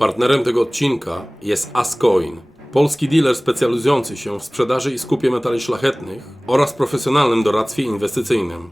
Partnerem tego odcinka jest Ascoin, polski dealer specjalizujący się w sprzedaży i skupie metali szlachetnych oraz profesjonalnym doradztwie inwestycyjnym.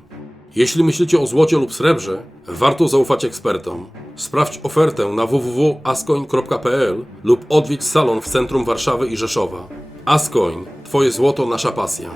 Jeśli myślicie o złocie lub srebrze, warto zaufać ekspertom. Sprawdź ofertę na www.ascoin.pl lub odwiedź salon w centrum Warszawy i Rzeszowa. Ascoin, Twoje złoto, nasza pasja.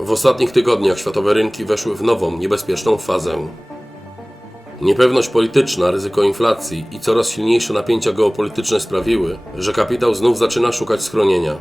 W ostatnich tygodniach światowe rynki weszły w nową, niebezpieczną fazę. Niepewność polityczna, ryzyko inflacji i coraz silniejsze napięcia geopolityczne sprawiły, że kapitał znów zaczyna szukać schronienia.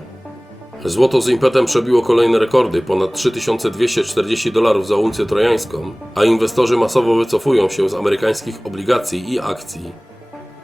Złoto z impetem przebiło kolejne rekordy, ponad 3240 dolarów za uncję trojańską, a inwestorzy masowo wycofują się z amerykańskich obligacji i akcji.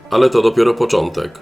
Ale to dopiero początek.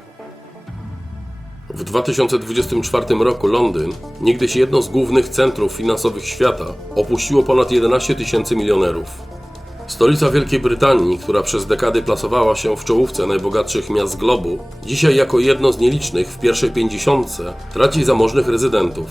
W 2024 roku Londyn, niegdyś jedno z głównych centrów finansowych świata, opuściło ponad 11 tysięcy milionerów. Stolica Wielkiej Brytanii, która przez dekady plasowała się w czołówce najbogatszych miast globu, dzisiaj jako jedno z nielicznych w pierwszej pięćdziesiątce traci zamożnych rezydentów.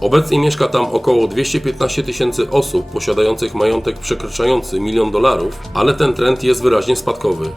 Obecnie mieszka tam około 215 tysięcy osób posiadających majątek przekraczający milion dolarów, ale ten trend jest wyraźnie spadkowy.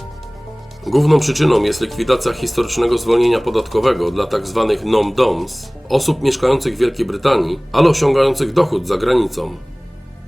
Główną przyczyną jest likwidacja historycznego zwolnienia podatkowego dla tzw. non-doms, osób mieszkających w Wielkiej Brytanii, ale osiągających dochód za granicą.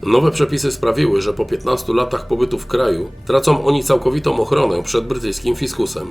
Nowe przepisy sprawiły, że po 15 latach pobytu w kraju tracą oni całkowitą ochronę przed brytyjskim fiskusem.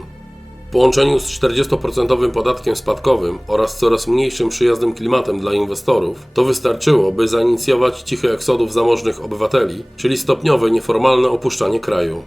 W połączeniu z 40% podatkiem spadkowym oraz coraz mniejszym przyjaznym klimatem dla inwestorów, to wystarczyło, by zainicjować cichy eksodów zamożnych obywateli, czyli stopniowe, nieformalne opuszczanie kraju.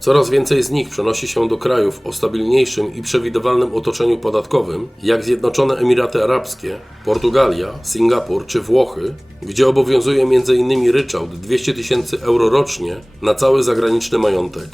Coraz więcej z nich przenosi się do krajów o stabilniejszym i przewidywalnym otoczeniu podatkowym, jak Zjednoczone Emiraty Arabskie, Portugalia, Singapur czy Włochy, gdzie obowiązuje m.in. ryczałt 200 tysięcy euro rocznie na cały zagraniczny majątek.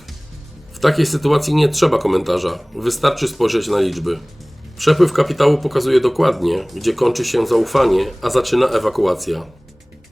W takiej sytuacji nie trzeba komentarza, wystarczy spojrzeć na liczby. Przepływ kapitału pokazuje dokładnie, gdzie kończy się zaufanie, a zaczyna ewakuacja.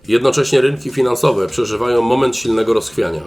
Jednocześnie rynki finansowe przeżywają moment silnego rozchwiania.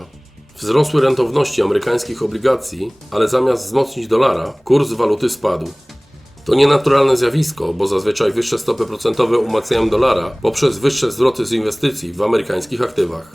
Wzrosły rentowności amerykańskich obligacji, ale zamiast wzmocnić dolara, kurs waluty spadł. To nienaturalne zjawisko, bo zazwyczaj wyższe stopy procentowe umacniają dolara poprzez wyższe zwroty z inwestycji w amerykańskich aktywach.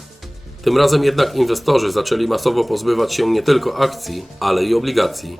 Tym razem jednak inwestorzy zaczęli masowo pozbywać się nie tylko akcji, ale i obligacji.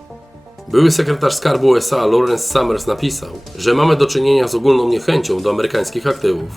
Były sekretarz skarbu USA Lawrence Summers napisał, że mamy do czynienia z ogólną niechęcią do amerykańskich aktywów.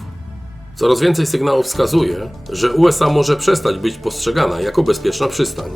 Coraz więcej sygnałów wskazuje, że USA może przestać być postrzegana jako bezpieczna przystań.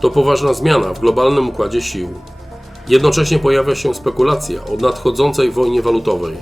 To poważna zmiana w globalnym układzie sił. Jednocześnie pojawia się spekulacja o nadchodzącej wojnie walutowej.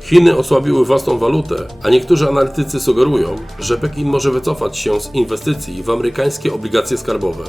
Chiny osłabiły własną walutę, a niektórzy analitycy sugerują, że Pekin może wycofać się z inwestycji w amerykańskie obligacje skarbowe.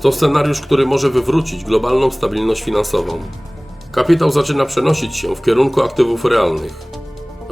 To scenariusz, który może wywrócić globalną stabilność finansową. Kapitał zaczyna przenosić się w kierunku aktywów realnych.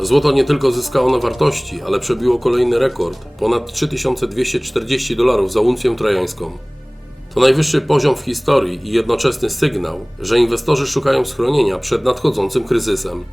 Złoto nie tylko zyskało na wartości, ale przebiło kolejny rekord ponad 3240 dolarów za uncję trojańską. To najwyższy poziom w historii i jednoczesny sygnał, że inwestorzy szukają schronienia przed nadchodzącym kryzysem.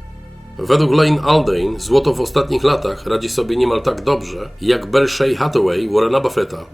Według Lane Aldein złoto w ostatnich latach radzi sobie niemal tak dobrze jak Berkshire Hathaway Warrena Buffetta.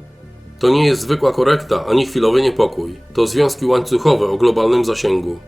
To nie jest zwykła korekta ani chwilowy niepokój, to związki łańcuchowe o globalnym zasięgu.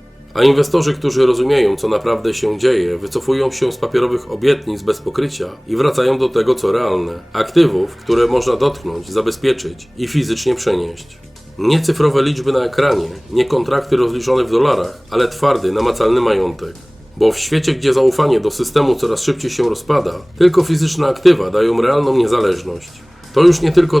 A inwestorzy, którzy rozumieją, co naprawdę się dzieje, wycofują się z papierowych obietnic bez pokrycia i wracają do tego, co realne aktywów, które można dotknąć, zabezpieczyć i fizycznie przenieść. Nie cyfrowe liczby na ekranie, nie kontrakty rozliczone w dolarach, ale twardy, namacalny majątek. Bo w świecie, gdzie zaufanie do systemu coraz szybciej się rozpada, tylko fizyczne aktywa dają realną niezależność. To już nie tylko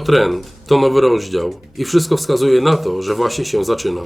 trend, to nowy rozdział i wszystko wskazuje na to, że właśnie się zaczyna.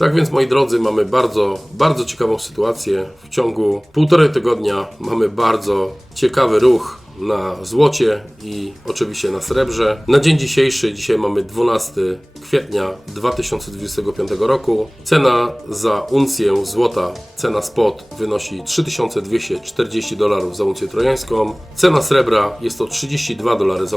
Tak więc, moi drodzy, mamy bardzo, bardzo ciekawą sytuację. W ciągu półtorej tygodnia mamy bardzo ciekawy ruch na złocie i oczywiście na srebrze. Na dzień dzisiejszy, dzisiaj mamy 12 kwietnia 2025 roku. Cena za uncję złota, cena spot wynosi 3240 dolarów za uncję trojańską. Cena srebra jest to 32 dolary za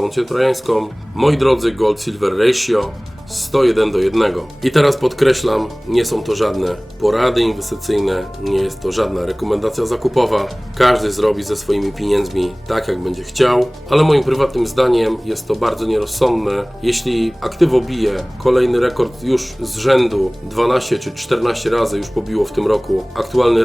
uncję trojańską. Moi drodzy, gold silver ratio 101 do 1. I teraz podkreślam, nie są to żadne porady inwestycyjne, nie jest to żadna rekomendacja zakupowa. Każdy zrobi ze swoimi pieniędzmi tak, jak będzie chciał, ale moim prywatnym zdaniem jest to bardzo nierozsądne. Jeśli aktywo bije kolejny rekord już z rzędu 12 czy 14 razy już pobiło w tym roku aktualny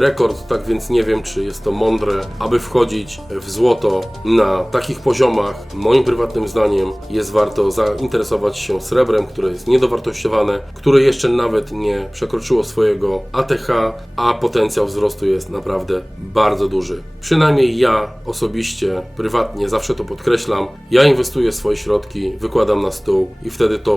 rekord, tak więc nie wiem, czy jest to mądre, aby wchodzić w złoto na takich poziomach. Moim prywatnym zdaniem jest warto zainteresować się srebrem, które jest niedowartościowane, które jeszcze nawet nie przekroczyło swojego ATH, a potencjał wzrostu jest naprawdę bardzo duży. Przynajmniej ja osobiście, prywatnie zawsze to podkreślam, ja inwestuję swoje środki, wykładam na stół i wtedy to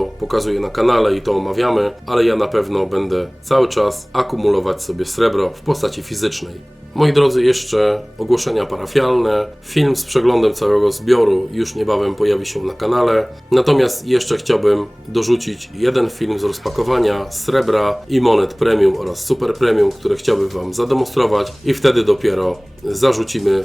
pokazuję na kanale i to omawiamy, ale ja na pewno będę cały czas akumulować sobie srebro w postaci fizycznej. Moi drodzy, jeszcze ogłoszenia parafialne. Film z przeglądem całego zbioru już niebawem pojawi się na kanale. Natomiast jeszcze chciałbym dorzucić jeden film z rozpakowania srebra i monet premium oraz super premium, które chciałbym Wam zademonstrować i wtedy dopiero zarzucimy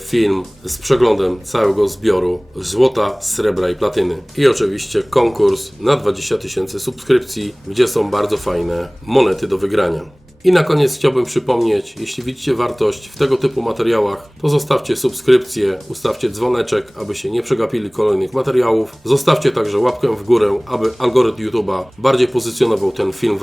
film z przeglądem całego zbioru złota, srebra i platyny. I oczywiście konkurs na 20 tysięcy subskrypcji, gdzie są bardzo fajne monety do wygrania. I na koniec chciałbym przypomnieć, jeśli widzicie wartość w tego typu materiałach, to zostawcie subskrypcję, ustawcie dzwoneczek, aby się nie przegapili kolejnych materiałów. Zostawcie także łapkę w górę, aby algorytm YouTube'a bardziej pozycjonował ten film w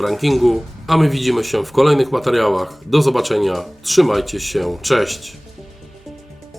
rankingu. A my widzimy się w kolejnych materiałach. Do zobaczenia, trzymajcie się, cześć!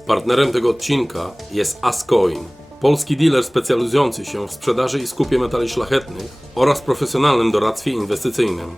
Partnerem tego odcinka jest Ascoin, polski dealer specjalizujący się w sprzedaży i skupie metali szlachetnych oraz profesjonalnym doradztwie inwestycyjnym.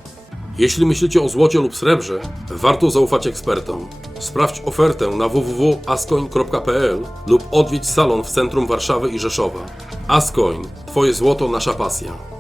Jeśli myślicie o złocie lub srebrze, warto zaufać ekspertom. Sprawdź ofertę na www.ascoin.pl lub odwiedź salon w centrum Warszawy i Rzeszowa. Ascoin, Twoje złoto, nasza pasja.